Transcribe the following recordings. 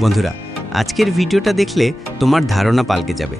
বন্ধুরা, আজকের ভিডিওটা দেখলে তোমার ধারণা পাল্টে যাবে।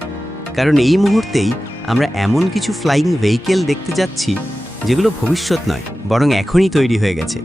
কারণ এই মুহূর্তেই আমরা এমন কিছু ফ্লাইং ভেহিকেল দেখতে যাচ্ছি, যেগুলো ভবিষ্যৎ নয়, বরং এখনই তৈরি হয়ে গেছে।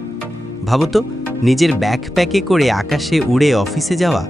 ভাবো তো, নিজের ব্যাকপ্যাকে করে আকাশে উড়ে অফিসে যাওয়া,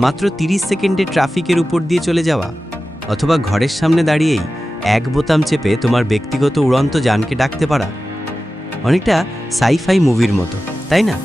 মাত্র 30 সেকেন্ডে ট্রাফিকের উপর দিয়ে চলে যাওয়া, অথবা ঘরের সামনে দাঁড়িয়েই এক বোতাম চেপে তোমার ব্যক্তিগত উড়ন্ত যানকে ডাকতে পারা। অনেকটা সাইফাই মুভির মতো, তাই না?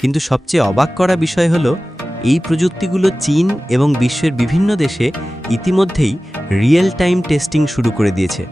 কিন্তু সবচেয়ে অবাক করা বিষয় হলো এই প্রযুক্তিগুলো চীন এবং বিশ্বের বিভিন্ন দেশে ইতিমধ্যেই রিয়েল টাইম টেস্টিং শুরু করে দিয়েছে।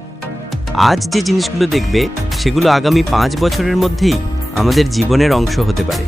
আজ যে জিনিসগুলো দেখবে, সেগুলো আগামী পাঁচ বছরের মধ্যেই আমাদের জীবনের অংশ হতে পারে।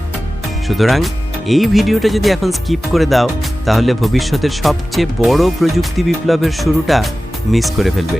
সুতরাং এই ভিডিওটা যদি এখন স্কিপ করে দাও, তাহলে ভবিষ্যতের সবচেয়ে বড় প্রযুক্তি বিপ্লবের শুরুটা মিস করে ফেলবে।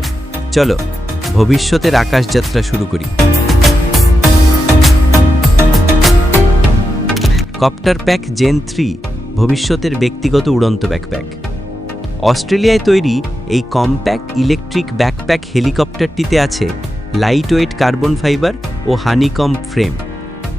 চলো, ভবিষ্যতের আকাশযাত্রা শুরু করি। কপ্টার প্যাক জেন থ্রি ভবিষ্যতের ব্যক্তিগত উড়ন্ত ব্যাকপ্যাক অস্ট্রেলিয়ায় তৈরি এই কম্প্যাক্ট ইলেকট্রিক ব্যাকপ্যাক হেলিকপ্টারটিতে আছে লাইটওয়েট কার্বন ফাইবার ও হানিকম ফ্রেম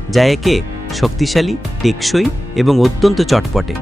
যা একে শক্তিশালী, টেকসই এবং অত্যন্ত চটপটে।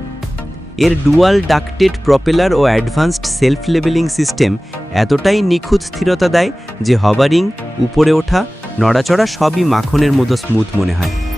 এর ডুয়াল ডাক্টেড প্রপেলার ও অ্যাডভান্সড সেলফ লেবেলিং সিস্টেম এতটাই নিখুঁত স্থিরতা দেয় যে হবারিং উপরে ওঠা, নড়াচড়া সবই মাখনের মতো স্মুথ মনে হয়।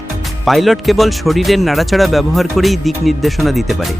পাইলট কেবল শরীরের নাড়াচাড়া ব্যবহার করেই দিক নির্দেশনা দিতে পারে।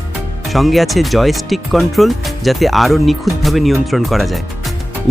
সঙ্গে আছে জয়স্টিক কন্ট্রোল, যাতে আরও নিখুঁতভাবে নিয়ন্ত্রণ করা যায়।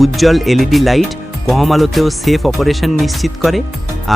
উজ্জ্বল এলইডি লাইট কম আলোতেও সেফ অপারেশন নিশ্চিত করে,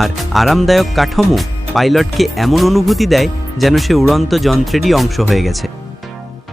আর আরামদায়ক কাঠামো পাইলটকে এমন অনুভূতি দেয় যেন সে উড়ন্ত যন্ত্রেরই অংশ হয়ে গেছে।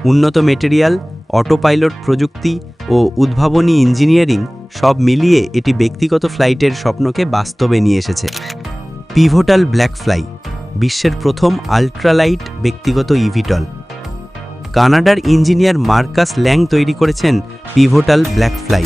উন্নত মেটেরিয়াল অটো পাইলট প্রযুক্তি ও উদ্ভাবনী ইঞ্জিনিয়ারিং সব মিলিয়ে এটি ব্যক্তিগত ফ্লাইটের স্বপ্নকে বাস্তবে নিয়ে এসেছে। পিভোটাল ব্ল্যাক ফ্লাই বিশ্বের প্রথম আল্ট্রালাইট ব্যক্তিগত ইভিটল। কানাডার ইঞ্জিনিয়ার মার্কাস ল্যাং তৈরি করেছেন পিভোটাল ব্ল্যাক ফ্লাই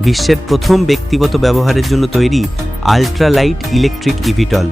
বিশ্বের প্রথম ব্যক্তিগত ব্যবহারের জন্য তৈরি আল্ট্রালাইট ইলেকট্রিক ইভিটল।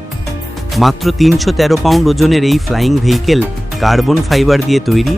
মাত্র তিনশো তেরো পাউন্ড ওজনের এই ফ্লাইং ভেহিকেল কার্বন ফাইবার দিয়ে তৈরি,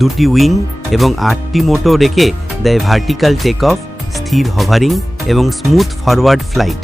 দুটি উইং এবং আটটি মোটো রেখে দেয় ভার্টিক্যাল টেক অফ, স্থির হভারিং এবং স্মুথ ফরওয়ার্ড ফ্লাইট।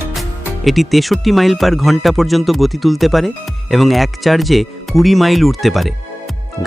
এটি তেষট্টি মাইল পার ঘণ্টা পর্যন্ত গতি তুলতে পারে এবং এক চার্জে কুড়ি মাইল উঠতে পারে।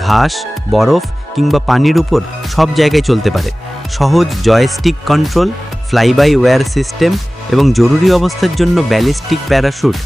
ঘাস, বরফ কিংবা পানির উপর সব জায়গায় চলতে পারে। সহজ joystick control fly by wire system এবং জরুরি অবস্থার জন্য ব্যালিস্টিক প্যারাশুট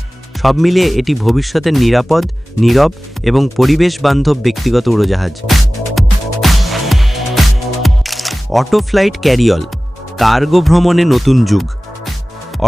সব মিলিয়ে এটি ভবিষ্যতের নিরাপদ, নীরব এবং পরিবেশ বান্ধব ব্যক্তিগত উড়োজাহাজ। অটো ফ্লাইট ক্যারিয়ল কার্গো ভ্রমণে নতুন যুগ।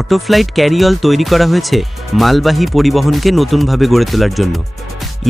অটোফ্লাইট ক্যারিয়ল তৈরি করা হয়েছে মালবাহী পরিবহনকে নতুনভাবে গড়ে তোলার জন্য।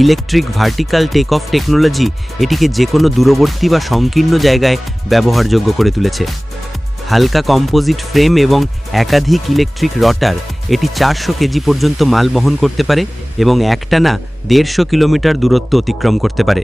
Electric vertical take off technology এটিকে যে কোনো দূরবর্তী বা সংকীর্ণ জায়গায় ব্যবহারযোগ্য করে তুলেছে। হালকা কম্পোজিট ফ্রেম এবং একাধিক ইলেকট্রিক রটার এটি চারশো কেজি পর্যন্ত মাল বহন করতে পারে এবং একটানা দেড়শো কিলোমিটার দূরত্ব অতিক্রম করতে পারে।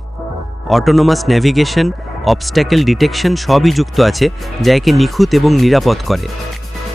অটোনোমাস ন্যাভিগেশন, অবস্ট্যাকেল ডিটেকশন সবই যুক্ত আছে, যা একে নিখুঁত এবং নিরাপদ করে।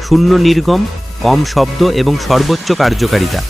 শূন্য নির্গম, কম শব্দ এবং সর্বোচ্চ কার্যকারিতা।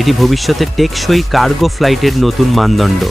এটি ভবিষ্যতে টেকসই কার্গো ফ্লাইটের নতুন মানদণ্ড।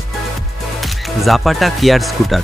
জাপাটা কেয়ার স্কুটার,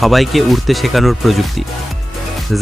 সবাইকে উড়তে শেখানোর প্রযুক্তি।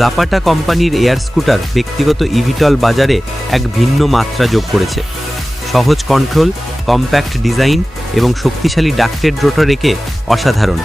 জাপাটা কোম্পানির এয়ার স্কুটার ব্যক্তিগত ইভিটল বাজারে এক ভিন্ন মাত্রা যোগ করেছে। সহজ কন্ট্রোল, কম্প্যাক্ট ডিজাইন এবং শক্তিশালী ডাক্টেড রোটর রেখে অসাধারণ।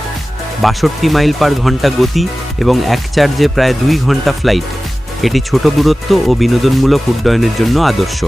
বাষট্টি মাইল পার ঘণ্টা গতি এবং এক চার্জে প্রায় দুই ঘণ্টা ফ্লাইট। এটি ছোট দূরত্ব ও বিনোদনমূলক উড্ডয়নের জন্য আদর্শ।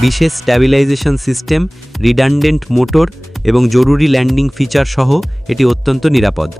বিশেষ স্ট্যাবিলাইজেশন সিস্টেম, রিডান্ডেন্ট মোটর এবং জরুরি ল্যান্ডিং ফিচার সহ এটি অত্যন্ত নিরাপদ।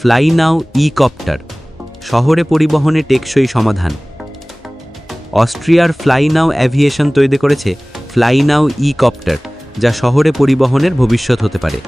ফ্লাই নাও ই কপ্টার শহরে পরিবহনে টেকসই সমাধান। অস্ট্রিয়ার ফ্লাই নাও অ্যাভিয়েশন তৈরি করেছে ফ্লাই নাও ই কপ্টার যা শহরে পরিবহনের ভবিষ্যৎ হতে পারে।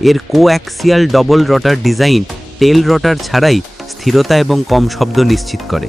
এর coaxial double rotor design tail rotor ছাড়াই স্থিরতা এবং কম শব্দ নিশ্চিত করে।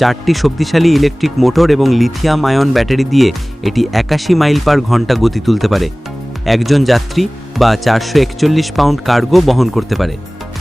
চারটি শক্তিশালী ইলেকট্রিক মোটর এবং লিথিয়াম আয়ন ব্যাটারি দিয়ে এটি একাশি মাইল পার ঘণ্টা গতি তুলতে পারে। একজন যাত্রী বা চারশো একচল্লিশ পাউন্ড কার্গো বহন করতে পারে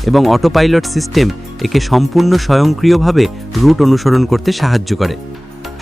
এবং অটো পাইলট সিস্টেম একে সম্পূর্ণ স্বয়ংক্রিয়ভাবে রুট অনুসরণ করতে সাহায্য করে।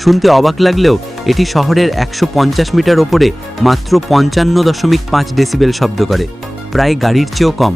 শুনতে অবাক লাগলেও এটি শহরের একশো পঞ্চাশ মিটার ওপরে মাত্র পঞ্চান্ন দশমিক পাঁচ ডেসিবেল শব্দ করে, প্রায় গাড়ির চেয়েও কম।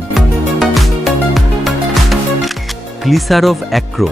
গ্লিসারভ অ্যাক্রো,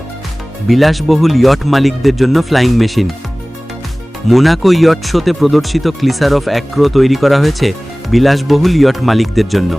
বিলাসবহুল ইয়ট মালিকদের জন্য ফ্লাইং মেশিন। মোনাকো ইয়ট শোতে প্রদর্শিত ক্লিসারভ অ্যাক্রো তৈরি করা হয়েছে বিলাসবহুল ইয়ট মালিকদের জন্য।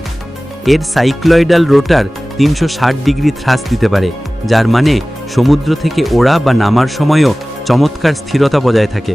এর সাইক্লয়েডাল রোটার তিনশো ষাট ডিগ্রি থ্রাস দিতে পারে, যার মানে সমুদ্র থেকে ওড়া বা নামার সময়ও চমৎকার স্থিরতা বজায় থাকে।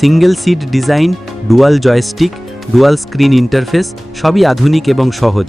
Single seat design, dual joystick, dual screen interface সবই আধুনিক এবং সহজ।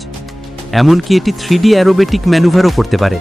এমনকি এটি থ্রিডি অ্যারোবেটিক ম্যানুভারও করতে পারে।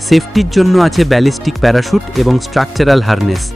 সেফটির জন্য আছে ব্যালিস্টিক প্যারাশুট এবং স্ট্রাকচারাল হারনেস।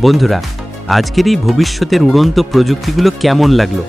বন্ধুরা, আজকের এই ভবিষ্যতের উড়ন্ত প্রযুক্তিগুলো কেমন লাগল?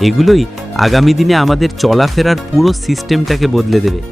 এগুলোই আগামী দিনে আমাদের চলাফেরার পুরো সিস্টেমটাকে বদলে দেবে।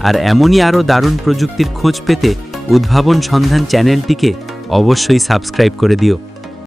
আর এমনই আরও দারুণ প্রযুক্তির খোঁজ পেতে উদ্ভাবন সন্ধান চ্যানেলটিকে অবশ্যই সাবস্ক্রাইব করে দিও।